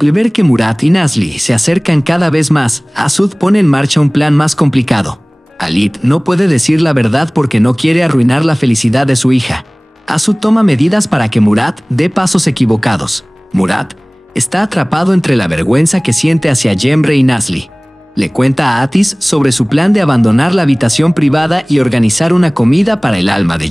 Al ver que Murat y Nasli se acercan cada vez más, Asud pone en marcha un plan más complicado. Alit no puede decir la verdad porque no quiere arruinar la felicidad de su hija. Asud toma medidas para que Murat dé pasos equivocados. Murat está atrapado entre la vergüenza que siente hacia Jemre y Nasli. Le cuenta a Atis sobre su plan de abandonar la habitación privada y organizar una comida para el alma de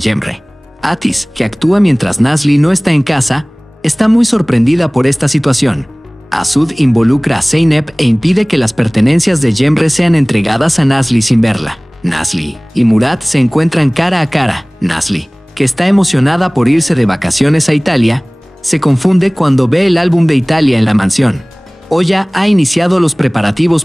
Jemre. Atis, que actúa mientras Nasli no está en casa, está muy sorprendida por esta situación. Asud involucra a Zeynep e impide que las pertenencias de Jemre sean entregadas a Nasli sin verla. Nasli y Murat se encuentran cara a cara. Nasli, que está emocionada por irse de vacaciones a Italia, se confunde cuando ve el álbum de Italia en la mansión. Oya ha iniciado los preparativos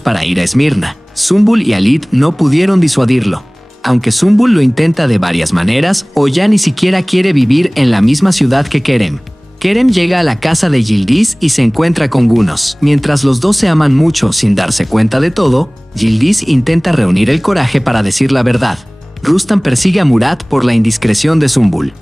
para ir a Esmirna. Zumbul y Alit no pudieron disuadirlo. Aunque Zumbul lo intenta de varias maneras, Oya ni siquiera quiere vivir en la misma ciudad que Kerem. Kerem llega a la casa de Yildiz y se encuentra con Gunos. Mientras los dos se aman mucho sin darse cuenta de todo, Yildiz intenta reunir el coraje para decir la verdad. Rustam persigue a Murat por la indiscreción de Zumbul.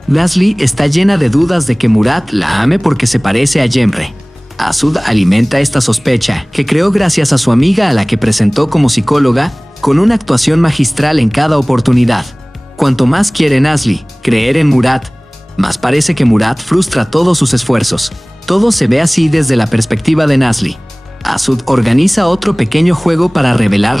Nasli está llena de dudas de que Murat la ame porque se parece a Jemre. Asud alimenta esta sospecha, que creó gracias a su amiga a la que presentó como psicóloga, con una actuación magistral en cada oportunidad. Cuanto más quiere Nasli creer en Murat, más parece que Murat frustra todos sus esfuerzos. Todo se ve así desde la perspectiva de Nasli. Asud organiza otro pequeño juego para revelar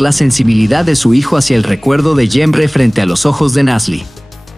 la sensibilidad de su hijo hacia el recuerdo de Jemre frente a los ojos de Nasli.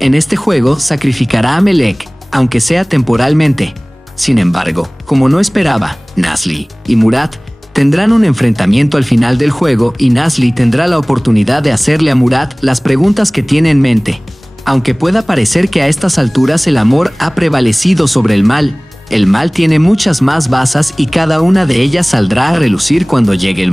En este juego sacrificará a Melek, aunque sea temporalmente. Sin embargo, como no esperaba, Nasli y Murat tendrán un enfrentamiento al final del juego y Nasli tendrá la oportunidad de hacerle a Murat las preguntas que tiene en mente. Aunque pueda parecer que a estas alturas el amor ha prevalecido sobre el mal, el mal tiene muchas más basas y cada una de ellas saldrá a relucir cuando llegue el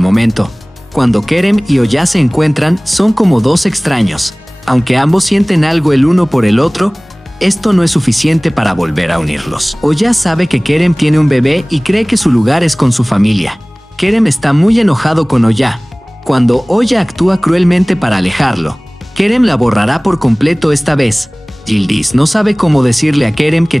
momento. Cuando Kerem y Oya se encuentran, son como dos extraños. Aunque ambos sienten algo el uno por el otro, esto no es suficiente para volver a unirlos. Oya sabe que Kerem tiene un bebé y cree que su lugar es con su familia. Kerem está muy enojado con Oya. Cuando Oya actúa cruelmente para alejarlo, Kerem la borrará por completo esta vez. Yildiz no sabe cómo decirle a Kerem que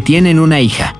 tienen una hija.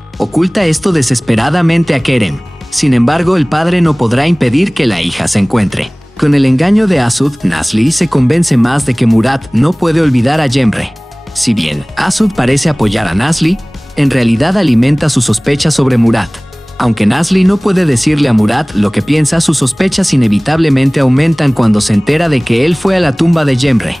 Oculta esto desesperadamente a Kerem. Sin embargo, el padre no podrá impedir que la hija se encuentre. Con el engaño de Asud, Nasli se convence más de que Murat no puede olvidar a Jemre. Si bien Asud parece apoyar a Nasli, en realidad alimenta sus sospechas sobre Murat. Aunque Nasli no puede decirle a Murat lo que piensa, sus sospechas inevitablemente aumentan cuando se entera de que él fue a la tumba de Jemre.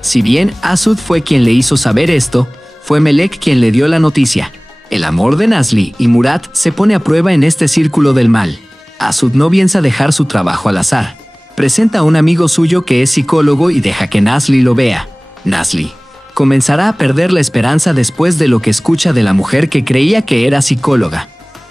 Si bien Asud fue quien le hizo saber esto, fue Melek quien le dio la noticia. El amor de Nasli y Murat se pone a prueba en este círculo del mal. Asud no piensa dejar su trabajo al azar. Presenta a un amigo suyo que es psicólogo y deja que Nasli lo vea. Nasli comenzará a perder la esperanza después de lo que escucha de la mujer que creía que era psicóloga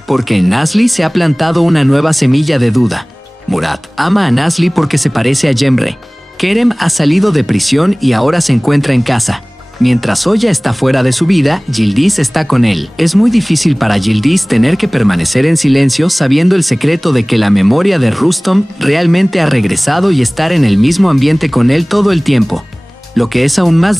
porque en Nasli se ha plantado una nueva semilla de duda. Murat ama a Nasli porque se parece a Jemre. Kerem ha salido de prisión y ahora se encuentra en casa. Mientras Oya está fuera de su vida, Yildiz está con él. Es muy difícil para Yildiz tener que permanecer en silencio sabiendo el secreto de que la memoria de Rustom realmente ha regresado y estar en el mismo ambiente con él todo el tiempo. Lo que es aún más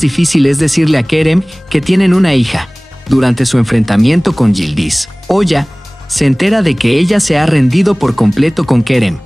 difícil es decirle a Kerem que tienen una hija. Durante su enfrentamiento con Yildiz, Oya se entera de que ella se ha rendido por completo con Kerem.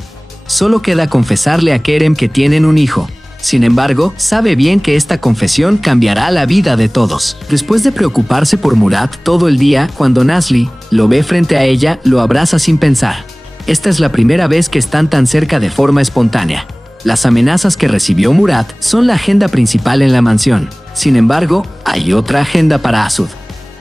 Solo queda confesarle a Kerem que tienen un hijo. Sin embargo, sabe bien que esta confesión cambiará la vida de todos. Después de preocuparse por Murat todo el día, cuando Nasli lo ve frente a ella, lo abraza sin pensar. Esta es la primera vez que están tan cerca de forma espontánea. Las amenazas que recibió Murat son la agenda principal en la mansión. Sin embargo, hay otra agenda para Asud.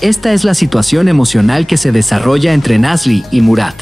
Esta es la situación emocional que se desarrolla entre Nasli y Murat.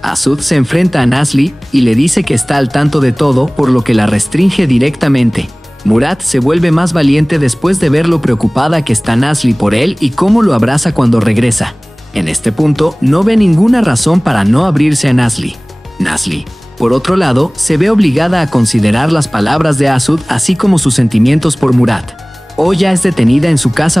Asud se enfrenta a Nasli y le dice que está al tanto de todo, por lo que la restringe directamente. Murat se vuelve más valiente después de ver lo preocupada que está Nasli por él y cómo lo abraza cuando regresa. En este punto, no ve ninguna razón para no abrirse a Nasli. Nasli, por otro lado, se ve obligada a considerar las palabras de Asud así como sus sentimientos por Murat. Oya es detenida en su casa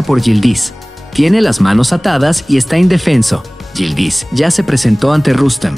por Yildiz. Tiene las manos atadas y está indefenso. Yildiz ya se presentó ante Rustem.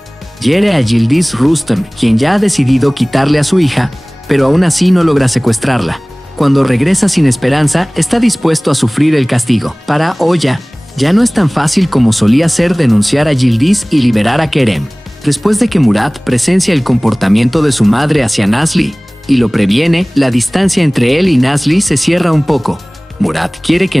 Hiere a Yildiz Rustem, quien ya ha decidido quitarle a su hija, pero aún así no logra secuestrarla. Cuando regresa sin esperanza, está dispuesto a sufrir el castigo. Para Oya, ya no es tan fácil como solía ser denunciar a Yildiz y liberar a Kerem. Después de que Murat presencia el comportamiento de su madre hacia Nasli y lo previene, la distancia entre él y Nasli se cierra un poco. Murat quiere que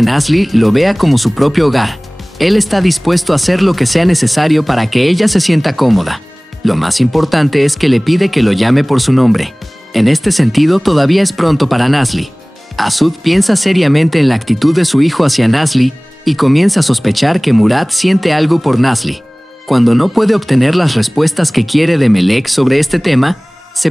Nasli lo vea como su propio hogar. Él está dispuesto a hacer lo que sea necesario para que ella se sienta cómoda. Lo más importante es que le pide que lo llame por su nombre. En este sentido, todavía es pronto para Nasli. Asud piensa seriamente en la actitud de su hijo hacia Nasli y comienza a sospechar que Murat siente algo por Nasli. Cuando no puede obtener las respuestas que quiere de Melek sobre este tema, se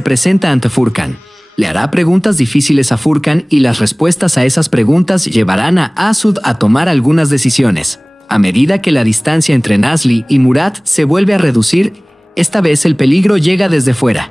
presenta ante Furkan. Le hará preguntas difíciles a Furkan y las respuestas a esas preguntas llevarán a Asud a tomar algunas decisiones. A medida que la distancia entre Nasli y Murat se vuelve a reducir, esta vez el peligro llega desde fuera.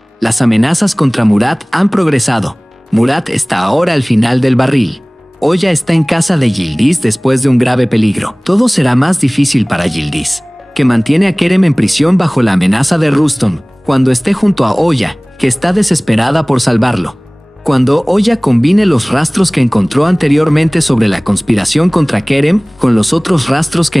Las amenazas contra Murat han progresado. Murat está ahora al final del barril. Oya está en casa de Yildiz después de un grave peligro. Todo será más difícil para Yildiz, que mantiene a Kerem en prisión bajo la amenaza de Ruston, cuando esté junto a Oya, que está desesperada por salvarlo. Cuando Oya combine los rastros que encontró anteriormente sobre la conspiración contra Kerem con los otros rastros que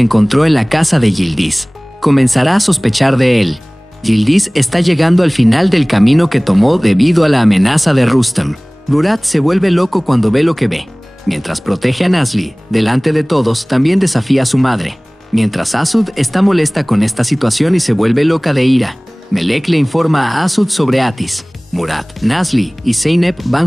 encontró en la casa de Yildiz, comenzará a sospechar de él. Yildiz está llegando al final del camino que tomó debido a la amenaza de Rustam. Murat se vuelve loco cuando ve lo que ve. Mientras protege a Nasli, delante de todos, también desafía a su madre. Mientras Asud está molesta con esta situación y se vuelve loca de ira, Melek le informa a Asud sobre Atis. Murat, Nasli y Zeynep van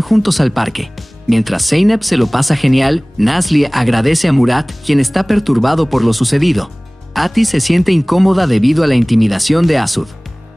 juntos al parque. Mientras Zeynep se lo pasa genial, Nasli agradece a Murat, quien está perturbado por lo sucedido. Atis se siente incómoda debido a la intimidación de Asud.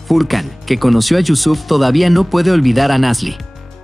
Furkan, que conoció a Yusuf, todavía no puede olvidar a Nasli.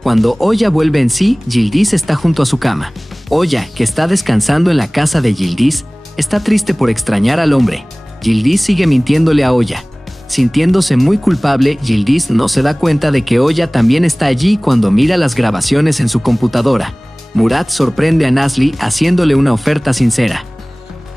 Cuando Oya vuelve en sí, Yildiz está junto a su cama. Oya, que está descansando en la casa de Yildiz, está triste por extrañar al hombre. Yildiz sigue mintiéndole a Oya. Sintiéndose muy culpable, Yildiz no se da cuenta de que Oya también está allí cuando mira las grabaciones en su computadora. Murat sorprende a Nasli haciéndole una oferta sincera.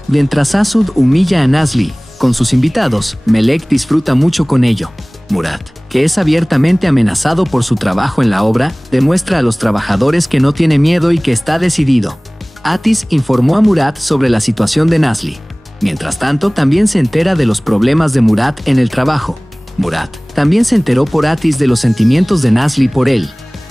Mientras Asud humilla a Nasli con sus invitados, Melek disfruta mucho con ello. Murat, que es abiertamente amenazado por su trabajo en la obra, demuestra a los trabajadores que no tiene miedo y que está decidido. Atis informó a Murat sobre la situación de Nasli. Mientras tanto, también se entera de los problemas de Murat en el trabajo. Murat también se enteró por Atis de los sentimientos de Nasli por él.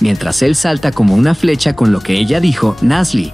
Mientras él salta como una flecha con lo que ella dijo, Nasli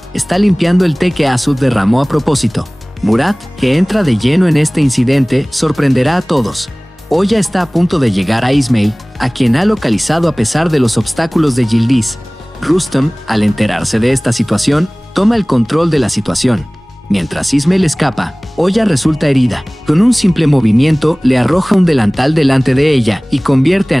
está limpiando el té que Asud derramó a propósito. Murat, que entra de lleno en este incidente, sorprenderá a todos. Oya está a punto de llegar a Ismail, a quien ha localizado a pesar de los obstáculos de Yildiz. Rustam, al enterarse de esta situación, toma el control de la situación. Mientras Ismail escapa, Oya resulta herida. Con un simple movimiento le arroja un delantal delante de ella y convierte a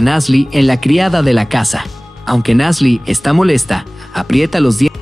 Nasli en la criada de la casa. Aunque Nasli está molesta, aprieta los dientes